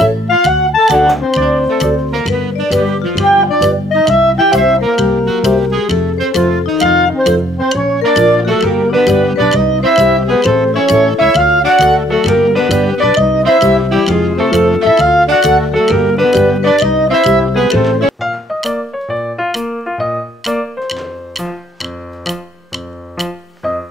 Música